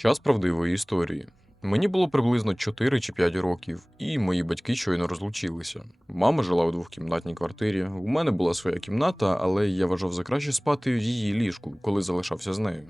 Час правдивої історії. Мені було приблизно 4 чи 5 років, і мої батьки щойно розлучилися. Мама жила у двохкімнатній квартирі. У мене була своя кімната, але я вважав за краще спати в її ліжку, коли залишався з нею.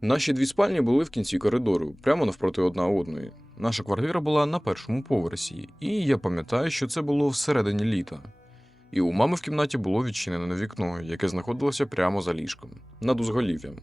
Наші дві спальні були в кінці коридору, прямо навпроти одна одної. Наша квартира була на першому поверсі, і я пам'ятаю, що це було всередині літа. І у мами в кімнаті було відчинене вікно, яке знаходилося прямо за ліжком, над узголів'ям.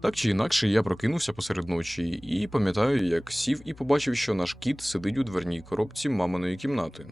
Так чи інакше, я прокинувся посеред ночі і пам'ятаю, як сів і побачив, що наш кіт сидить у дверній коробці маминої кімнати.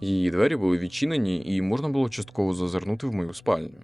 Її двері були відчинені, і можна було частково зазирнути в мою спальню.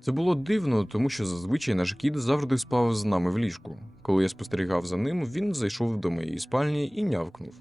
Це було дивно, тому що зазвичай наш кіт завжди спав з нами в ліжку. Коли я спостерігав за ним, він зайшов до моєї спальні і нявкнув.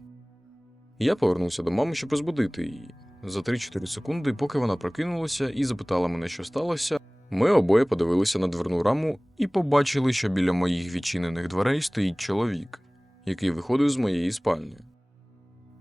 Я повернувся до мами, щоб розбудити її. За 3-4 секунди, поки вона прокинулася і запитала мене, що сталося, ми обоє подивилися на дверну раму і побачили, що біля моїх відчинених дверей стоїть чоловік, який виходив з моєї спальні.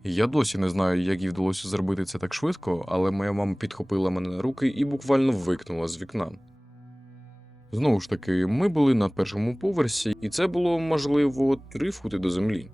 Я досі не знаю, як їй вдалося зробити це так швидко, але моя мама підхопила мене на руки і буквально викинула з вікна. Знову ж таки, ми були на першому поверсі, і це було, можливо, три фути до землі.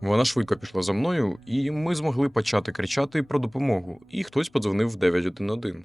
Вона швидко пішла за мною, і ми змогли почати кричати про допомогу, і хтось подзвонив в 911.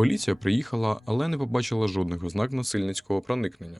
Поліція приїхала, але не побачила жодних ознак насильницького проникнення.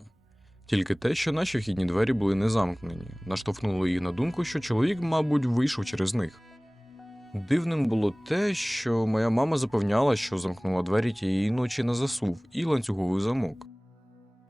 Тільки те, що наші вхідні двері були не замкнені, наштовхнуло їх на думку, що чоловік, мабуть, вийшов через них. Дивним було те, що моя мама запевняла, що замкнула двері тієї ночі на засув і ланцюговий замок.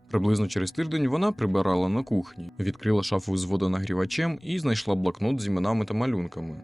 Приблизно через тиждень вона прибирала на кухні, відкрила шафу з водонагрівачем і знайшла блокнот з іменами та малюнками,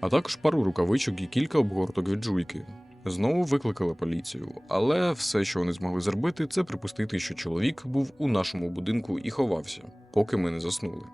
а також пару рукавичок і кілька обгорток від жуйки. Знову викликали поліцію, але все, що вони змогли зробити, це припустити, що чоловік був у нашому будинку і ховався, поки ми не заснули.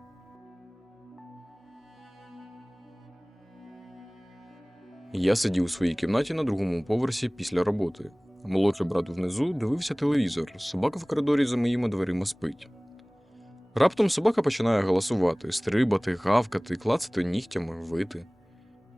Я сидів у своїй кімнаті на другому поверсі після роботи. Молодший брат внизу дивився телевізор, собака в коридорі за моїми дверима спить. Раптом собака починає голосувати, стрибати, гавкати, клацати нігтями, вити.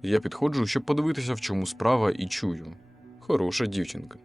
Я підходжу, щоб подивитися, в чому справа, і чую. Хороша дівчинка.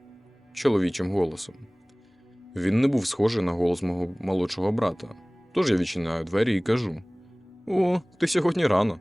Чоловічим голосом. Він не був схожий на голос мого молодшого брата. Тож я відчиняю двері і кажу: О, ти сьогодні рано.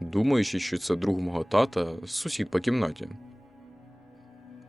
Думаючи, що це друг мого тата, сусід по кімнаті.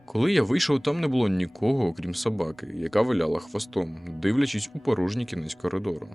Коли я вийшов, там не було нікого, окрім собаки, яка виляла хвостом, дивлячись у порожній кінець коридору.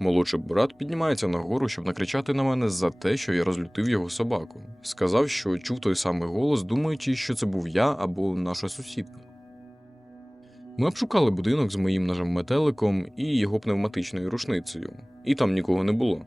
Молодший брат піднімається нагору, щоб накричати на мене за те, що я розлютив його собаку. Сказав, що чув той самий голос, думаючи, що це був я або наша сусідка. Ми обшукали будинок з моїм ножем метеликом і його пневматичною рушницею, і там нікого не було.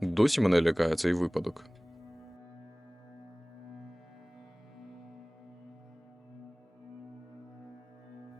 Досі мене лякає цей випадок.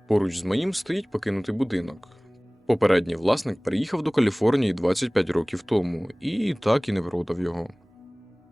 Поруч з моїм стоїть покинутий будинок. Попередній власник переїхав до Каліфорнії 25 років тому і так і не продав його.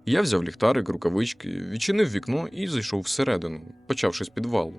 Я взяв ліхтарик, рукавички, відчинив вікно і зайшов всередину, почавши з підвалу.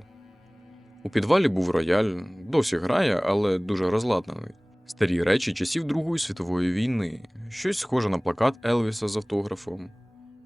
У підвалі був рояль, досі грає, але дуже розладнаний. Старі речі часів Другої світової війни, щось схоже на плакат Елвіса з автографом,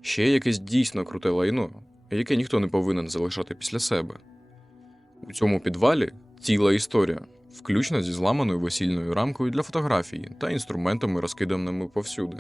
ще якесь дійсно круте лайно, яке ніхто не повинен залишати після себе. У цьому підвалі ціла історія, включно зі зламаною весільною рамкою для фотографії та інструментами, розкиданими повсюди.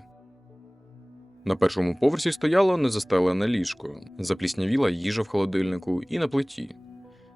На першому поверсі стояло незастелене ліжко, запліснявіла їжа в холодильнику і на плиті,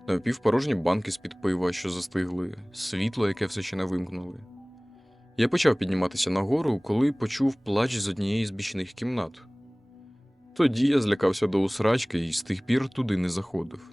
напівпорожні банки з-під пива, що застигли, світло, яке все ще не вимкнули. Я почав підніматися нагору, коли почув плач з однієї з бічних кімнат. Тоді я злякався до усрачки і з тих пір туди не заходив.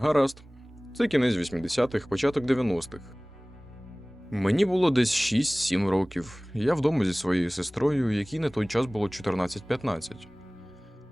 Гаразд. Це кінець 80-х, початок 90-х. Мені було десь 6-7 років. Я вдома зі своєю сестрою, якій на той час було 14-15.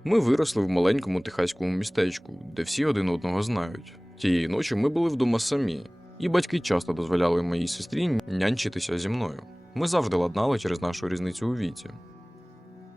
Ми виросли в маленькому техаському містечку, де всі один одного знають. Тієї ночі ми були вдома самі, і батьки часто дозволяли моїй сестрі нянчитися зі мною. Ми завжди ладнали через нашу різницю у віці.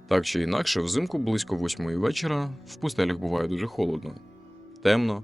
Так чи інакше, взимку близько восьмої вечора в пустелях буває дуже холодно, темно,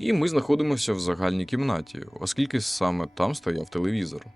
і ми знаходимося в загальній кімнаті, оскільки саме там стояв телевізор.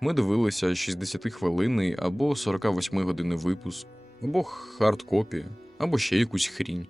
Ми дивилися 60 хвилинний або 48 годинний випуск, або хардкопі, або ще якусь хрінь.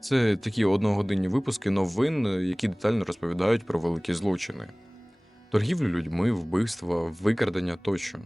Це такі одногодинні випуски новин, які детально розповідають про великі злочини, торгівлю людьми, вбивства, викрадення тощо.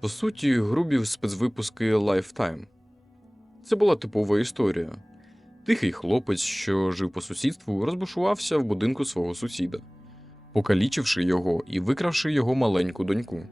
По суті, грубі спецвипуски Lifetime. Це була типова історія. Тихий хлопець, що жив по сусідству, розбушувався в будинку свого сусіда, покалічивши його і викравши його маленьку доньку.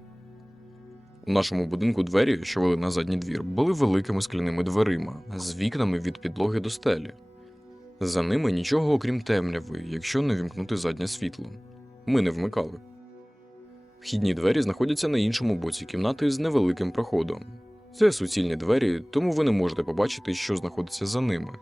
У нашому будинку двері, що вели на задній двір, були великими скляними дверима з вікнами від підлоги до стелі. За ними нічого окрім темряви, якщо не вімкнути заднє світло. Ми не вмикали. Вхідні двері знаходяться на іншому боці кімнати з невеликим проходом. Це суцільні двері, тому ви не можете побачити, що знаходиться за ними,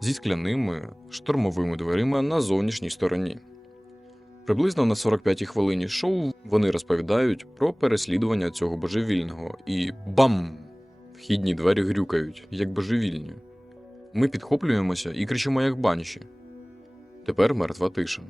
зі скляними штормовими дверима на зовнішній стороні. Приблизно на 45-й хвилині шоу вони розповідають про переслідування цього божевільного і бам! Вхідні двері грюкають, як божевільні. Ми підхоплюємося і кричимо, як банші. Тепер мертва тиша.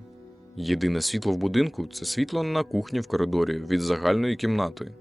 Єдине світло в будинку це світло на кухні в коридорі від загальної кімнати,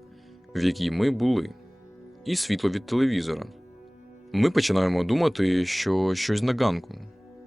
в якій ми були, і світло від телевізора. Ми починаємо думати, що щось на ганку.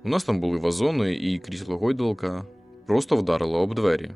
У нас там були вазони і крісло гойдалка просто вдарило об двері.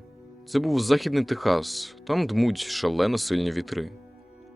Це був західний Техас, там дмуть шалено сильні вітри.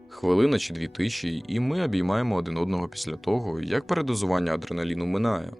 Хвилина чи дві тиші, і ми обіймаємо один одного після того, як передозування адреналіну минає.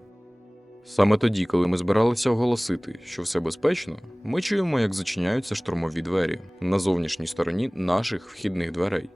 Саме тоді, коли ми збиралися оголосити, що все безпечно, ми чуємо, як зачиняються штурмові двері на зовнішній стороні наших вхідних дверей.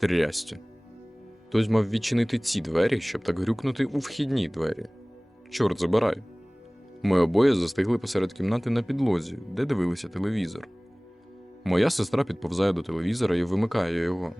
Трястя. Хтось мав відчинити ці двері, щоб так грюкнути у вхідні двері. Чорт забирай. Ми обоє застигли посеред кімнати на підлозі, де дивилися телевізор. Моя сестра підповзає до телевізора і вимикає його.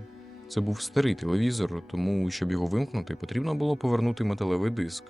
Це був старий телевізор, тому, щоб його вимкнути, потрібно було повернути металевий диск,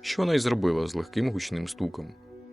що вона й зробила з легким гучним стуком.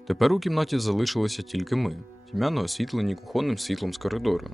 Тепер у кімнаті залишилися тільки ми, тьмяно освітлені кухонним світлом з коридору.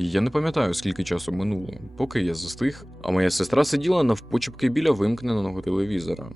Я не пам'ятаю, скільки часу минуло, поки я застиг, а моя сестра сиділа навпочепки біля вимкненого телевізора.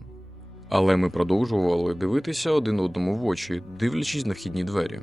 Але ми продовжували дивитися один одному в очі, дивлячись на вхідні двері.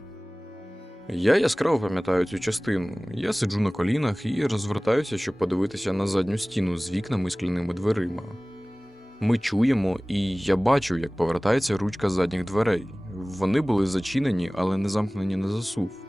Я яскраво пам'ятаю цю частину. Я сиджу на колінах і розвертаюся, щоб подивитися на задню стіну з вікнами і скляними дверима. Ми чуємо, і я бачу, як повертається ручка задніх дверей. Вони були зачинені, але не замкнені на засув.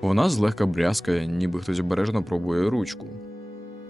Вона злегка брязкає, ніби хтось обережно пробує ручку.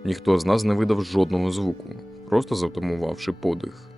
Ніхто з нас не видав жодного звуку, просто завтамувавши подих.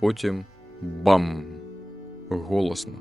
Потім бам! Голосно,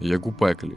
як у пеклі.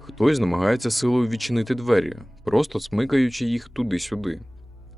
Хтось намагається силою відчинити двері, просто смикаючи їх туди-сюди.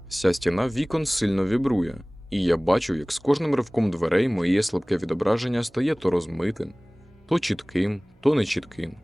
Вся стіна вікон сильно вібрує, і я бачу, як з кожним ривком дверей моє слабке відображення стає то розмитим, то чітким, то нечітким.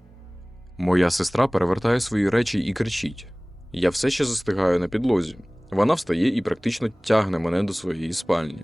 Моя сестра перевертає свої речі і кричить. Я все ще застигаю на підлозі. Вона встає і практично тягне мене до своєї спальні.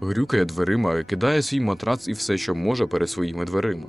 Грюкає дверима, кидає свій матрац і все, що може перед своїми дверима.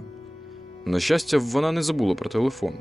На щастя, вона не забула про телефон.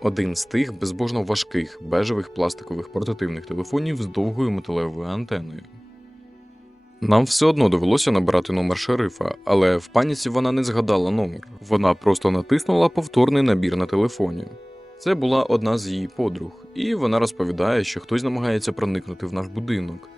Один з тих безбожно важких бежевих пластикових портативних телефонів з довгою металевою антеною. Нам все одно довелося набирати номер шерифа, але в паніці вона не згадала номер. Вона просто натиснула повторний набір на телефоні. Це була одна з її подруг, і вона розповідає, що хтось намагається проникнути в наш будинок,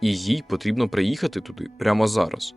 і їй потрібно приїхати туди прямо зараз.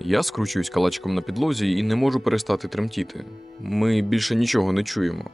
Я скручуюсь калачком на підлозі і не можу перестати тремтіти. Ми більше нічого не чуємо.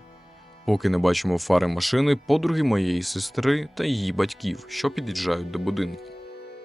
Поки не бачимо фари машини, подруги моєї сестри та її батьків, що під'їжджають до будинку.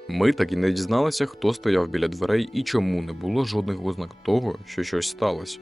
Ми так і не дізналися, хто стояв біля дверей і чому не було жодних ознак того, що щось сталося.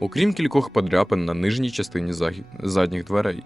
Окрім кількох подряпин на нижній частині задніх дверей,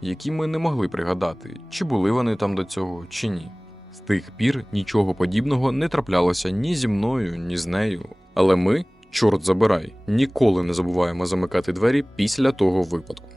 які ми не могли пригадати, чи були вони там до цього, чи ні. З тих пір нічого подібного не траплялося ні зі мною, ні з нею. Але ми, чорт забирай, ніколи не забуваємо замикати двері після того випадку.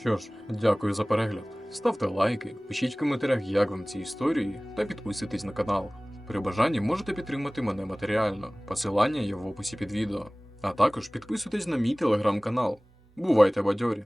Що ж, дякую за перегляд. Ставте лайки, пишіть в коментарях, як вам ці історії, та підписуйтесь на канал. При бажанні можете підтримати мене матеріально. Посилання є в описі під відео. А також підписуйтесь на мій телеграм-канал. Бувайте бадьорі!